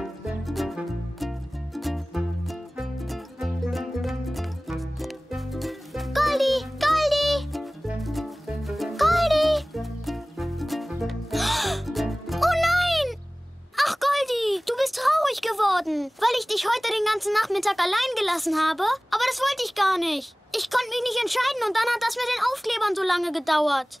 Gedauert.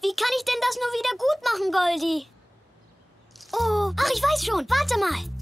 Wie kann ich denn das nur wieder gut machen, Goldie? Oh, ach, ich weiß schon. Warte mal.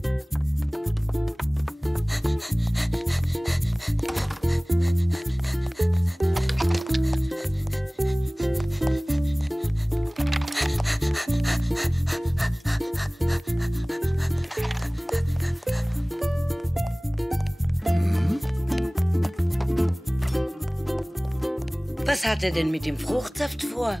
Hat er denn mit dem Fruchtsaft vor?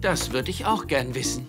Das würde ich auch gern wissen.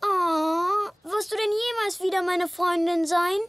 Oh, wirst du denn jemals wieder meine Freundin sein?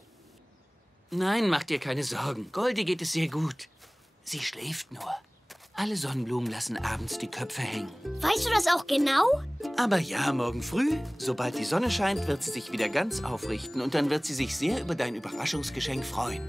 Nein, mach dir keine Sorgen. Goldie geht es sehr gut. Sie schläft nur. Alle Sonnenblumen lassen abends die Köpfe hängen. Weißt du das auch genau? Aber ja, morgen früh, sobald die Sonne scheint, wird sie sich wieder ganz aufrichten und dann wird sie sich sehr über dein Überraschungsgeschenk freuen.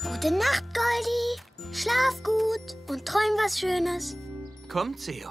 Gute Nacht, Goldie. Schlaf gut und träum was Schönes. Komm, Theo.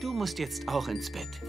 Du musst jetzt auch ins Bett.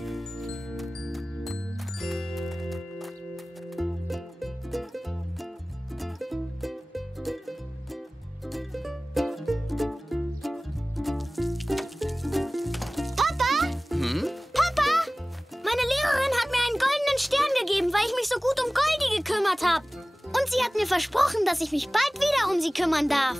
Gekümmert habe. Und sie hat mir versprochen, dass ich mich bald wieder um sie kümmern darf.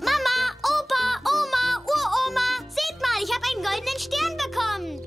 Mama, Opa, Oma, Uroma, seht mal, ich habe einen goldenen Stern bekommen.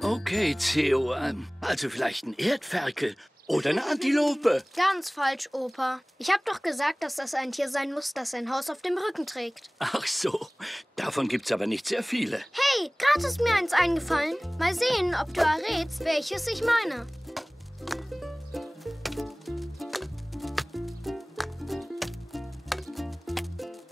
Okay, Theo, ähm, also vielleicht ein Erdferkel. Oder eine Antilope. Ganz falsch, Opa. Ich habe doch gesagt, dass das ein Tier sein muss, das sein Haus auf dem Rücken trägt. Ach so, davon gibt's aber nicht sehr viele. Hey, gerade ist mir eins eingefallen. Mal sehen, ob du errätst, welches ich meine.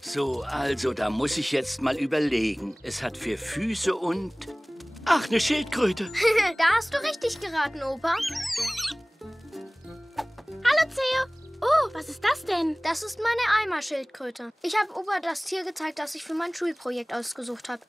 So, also, da muss ich jetzt mal überlegen. Es hat vier Füße und... Ach, eine Schildkröte. da hast du richtig geraten, Opa. Hallo, Theo. Oh, was ist das denn? Das ist meine Eimerschildkröte. Ich habe Opa das Tier gezeigt, das ich für mein Schulprojekt ausgesucht habe.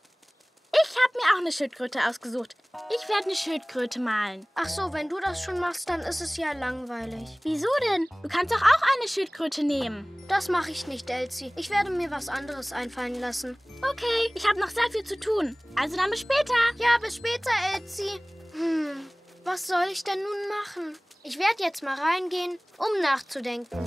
Ich habe mir auch eine Schildkröte ausgesucht. Ich werde eine Schildkröte malen. Ach so, wenn du das schon machst, dann ist es ja langweilig. Wieso denn? Du kannst doch auch eine Schildkröte nehmen. Das mache ich nicht, Elsie. Ich werde mir was anderes einfallen lassen. Okay, ich habe noch sehr viel zu tun. Also dann bis später. Ja, bis später, Elsie. Hm, was soll ich denn nun machen? Ich werde jetzt mal reingehen, um nachzudenken.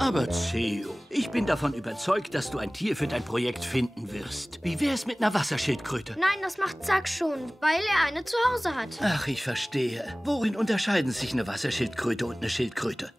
Aber Theo, ich bin davon überzeugt, dass du ein Tier für dein Projekt finden wirst. Wie wär's mit einer Wasserschildkröte? Nein, das macht Zack schon, weil er eine zu Hause hat. Ach, ich verstehe. Worin unterscheiden sich eine Wasserschildkröte und eine Schildkröte?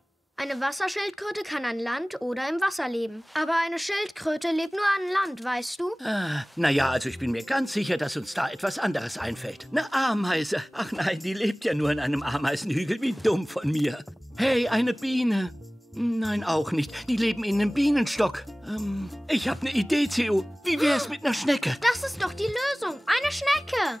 Eine Wasserschildkröte kann an Land oder im Wasser leben. Aber eine Schildkröte lebt nur an Land, weißt du? Ah, naja, also ich bin mir ganz sicher, dass uns da etwas anderes einfällt. Eine Ameise. Ach nein, die lebt ja nur in einem Ameisenhügel. Wie dumm von mir. Hey, eine Biene. Nein, auch nicht. Die leben in einem Bienenstock. Ähm, ich habe eine Idee, Theo. Wie wär's mit einer Schnecke? Das ist doch die Lösung. Eine Schnecke.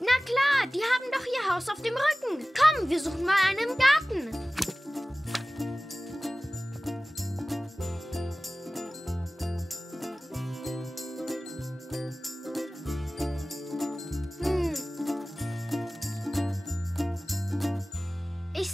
Na klar, die haben doch ihr Haus auf dem Rücken. Komm, wir suchen mal eine im Garten.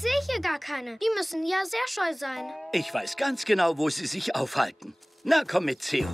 Sehe hier gar keine. Die müssen ja sehr scheu sein. Ich weiß ganz genau, wo sie sich aufhalten. Na, komm mit, Theo.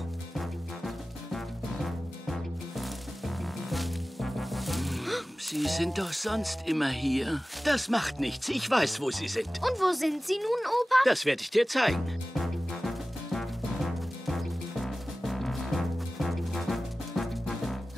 Sie sind doch sonst immer hier. Das macht nichts. Ich weiß, wo Sie sind. Und wo sind sie nun, Opa? Das werde ich dir zeigen.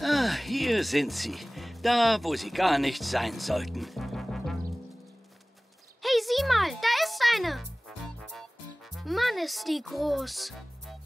Ah, hier sind sie. Da, wo sie gar nicht sein sollten. Ist die groß.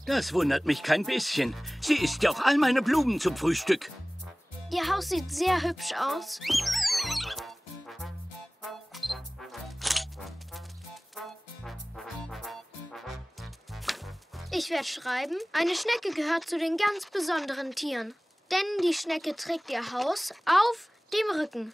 Das wundert mich kein bisschen. Sie isst ja auch all meine Blumen zum Frühstück. Ihr Haus sieht sehr hübsch aus. Ich werde schreiben, eine Schnecke gehört zu den ganz besonderen Tieren. Denn die Schnecke trägt ihr Haus auf dem Rücken.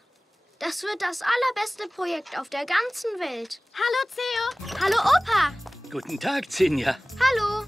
Das wird das allerbeste Projekt auf der ganzen Welt. Hallo, Theo. Hallo, Opa. Guten Tag, Zinja. Hallo.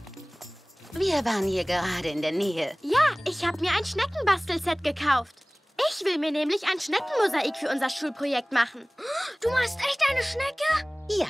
Wir waren hier gerade in der Nähe. Ja, ich habe mir ein Schneckenbastelset gekauft. Ich will mir nämlich ein Schneckenmosaik für unser Schulprojekt machen. Du machst echt eine Schnecke? Ja,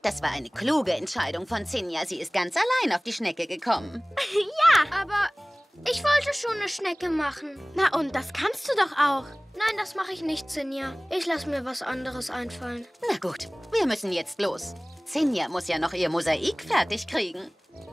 das war eine kluge Entscheidung von Zinja. Sie ist ganz allein auf die Schnecke gekommen. ja. Aber ich wollte schon eine Schnecke machen. Na und, das kannst du doch auch. Nein, das mache ich nicht, Zinja. Ich lasse mir was anderes einfallen. Na gut, wir müssen jetzt los. Zinja muss ja noch ihr Mosaik fertig kriegen.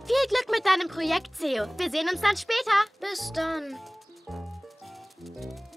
Viel Glück mit deinem Projekt, Theo. Wir sehen uns dann später. Bis dann.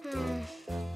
Hm.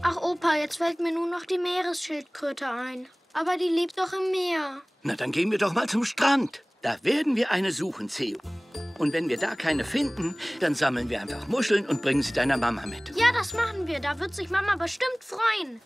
Ach, Opa, jetzt fällt mir nur noch die Meeresschildkröte ein. Aber die lebt doch im Meer. Na, dann gehen wir doch mal zum Strand. Da werden wir eine suchen, Theo. Und wenn wir da keine finden, dann sammeln wir einfach Muscheln und bringen sie deiner Mama mit. Ja, das machen wir. Da wird sich Mama bestimmt freuen.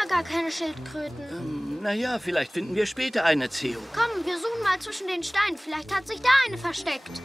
Ja gar keine Schildkröten. Ähm, naja, vielleicht finden wir später eine, Theo. Komm, wir suchen mal zwischen den Steinen. Vielleicht hat sich da eine versteckt.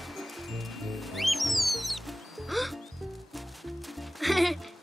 Hm.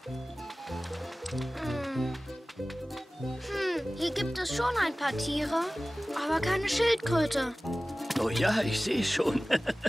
Hm, hier gibt es schon ein paar Tiere, aber keine Schildkröte. Oh ja, ich sehe schon.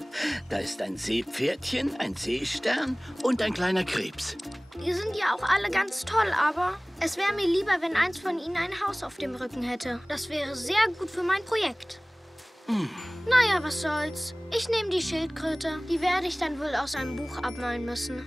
da ist ein Seepferdchen, ein Seestern und ein kleiner Krebs. Die sind ja auch alle ganz toll, aber es wäre mir lieber, wenn eins von ihnen ein Haus auf dem Rücken hätte. Das wäre sehr gut für mein Projekt. Hm. Naja, was soll's. Ich nehme die Schildkröte. Die werde ich dann wohl aus einem Buch abmalen müssen.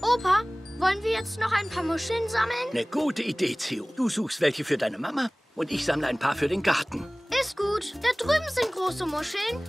Opa, Wollen wir jetzt noch ein paar Muscheln sammeln? Eine gute Idee, Theo. Du suchst welche für deine Mama und ich sammle ein paar für den Garten. Ist gut. Da drüben sind große Muscheln.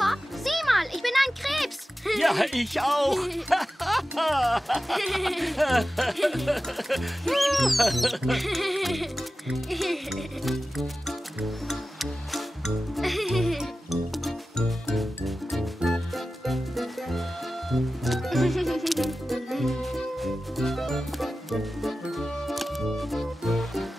Opa, sieh mal, ich bin ein Krebs. Ja, ich auch.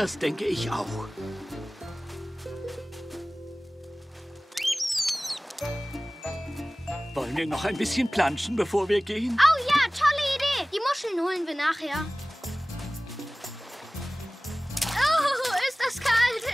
das denke ich auch. Wollen wir noch ein bisschen planschen, bevor wir gehen? Oh ja, tolle Idee. Die Muscheln holen wir nachher. Oh, ist das kalt.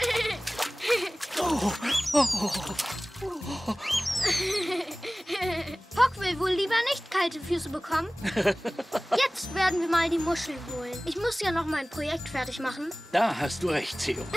Oh, Pock will wohl lieber nicht kalte Füße bekommen. Jetzt werden wir mal die Muscheln holen. Ich muss ja noch mein Projekt fertig machen. Da hast du recht, Theo.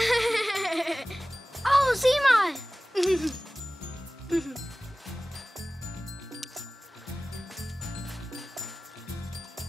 Oh, sieh mal.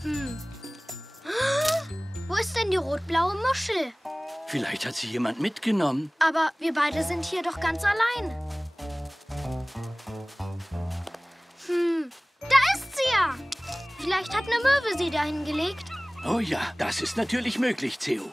Hm. Wo ist denn die rot-blaue Muschel? Vielleicht hat sie jemand mitgenommen. Aber wir beide sind hier doch ganz allein. Vielleicht hat eine Möwe sie dahin gelegt. Oh ja, das ist natürlich möglich, Theo.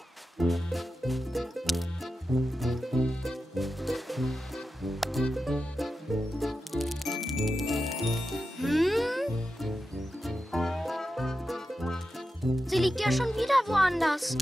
Sie liegt ja schon wieder woanders.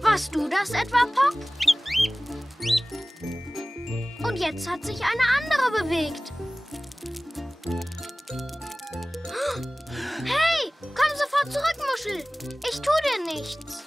Warst du das etwa, Pop? Und jetzt hat sich eine andere bewegt. Komm zurück, Muschel. Ich tu dir nichts.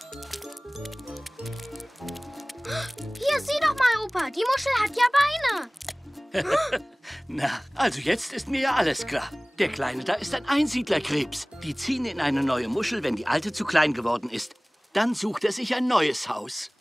Hier, sieh doch mal, Opa. Die Muschel hat ja Beine. Na, also jetzt ist mir ja alles klar. Der Kleine da ist ein Einsiedlerkrebs. Die ziehen in eine neue Muschel, wenn die alte zu klein geworden ist. Dann sucht er sich ein neues Haus.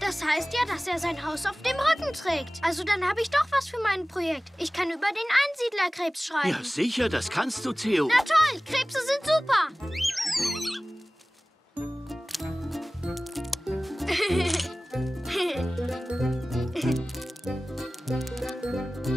Das heißt ja, dass er sein Haus auf dem Rücken trägt. Also dann habe ich doch was für mein Projekt. Ich kann über den Einsiedlerkrebs schreiben. Ja, sicher, das kannst du, Theo. Na toll, Krebse sind super.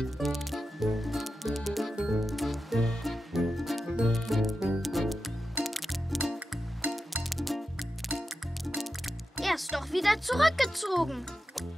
Er ist doch wieder zurückgezogen.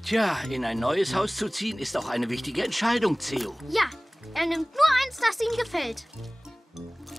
Tja, in ein neues Haus zu ziehen, ist auch eine wichtige Entscheidung, Theo. Ja, er nimmt nur eins, das ihm gefällt.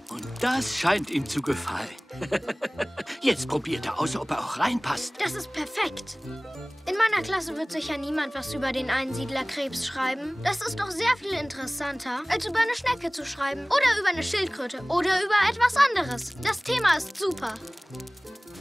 Und das scheint ihm zu gefallen. Jetzt probiert er aus, ob er auch reinpasst. Das ist perfekt. In meiner Klasse wird sicher niemand was über den Einsiedlerkrebs schreiben. Das ist doch sehr viel interessanter, als über eine Schnecke zu schreiben. Oder über eine Schildkröte. Oder über etwas anderes. Das Thema ist super.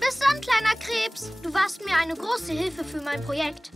Bis dann, kleiner Krebs. Du warst mir eine große Hilfe für mein Projekt.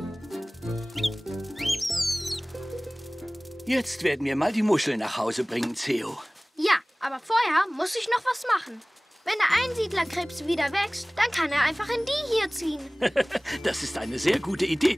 Jetzt werden wir mal die Muschel nach Hause bringen, Theo. Ja, aber vorher muss ich noch was machen. Wenn der Einsiedlerkrebs wieder wächst, dann kann er einfach in die hier ziehen. Das ist eine sehr gute Idee.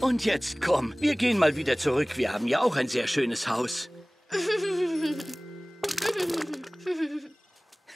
Und jetzt komm, wir gehen mal wieder zurück. Wir haben ja auch ein sehr schönes Haus.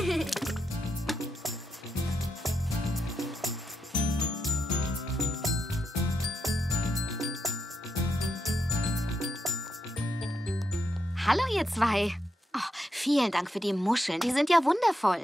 Hallo, ihr zwei. Oh, vielen Dank für die Muscheln. Die sind ja wundervoll.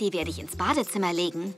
Die werde ich ins Badezimmer legen.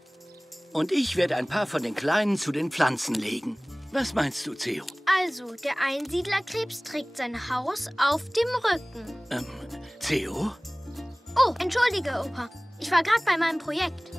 Und ich werde ein paar von den Kleinen zu den Pflanzen legen. Was meinst du, Theo? Also, der Einsiedlerkrebs trägt sein Haus auf dem Rücken. Ähm, Theo? Oh, entschuldige, Opa. Ich war gerade bei meinem Projekt.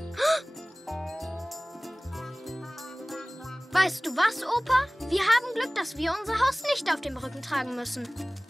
Weißt du was, Opa? Wir haben Glück, dass wir unser Haus nicht auf dem Rücken tragen müssen.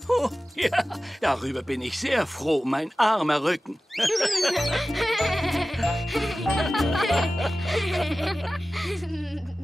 Oh, ja, darüber bin ich sehr froh, mein armer Rücken.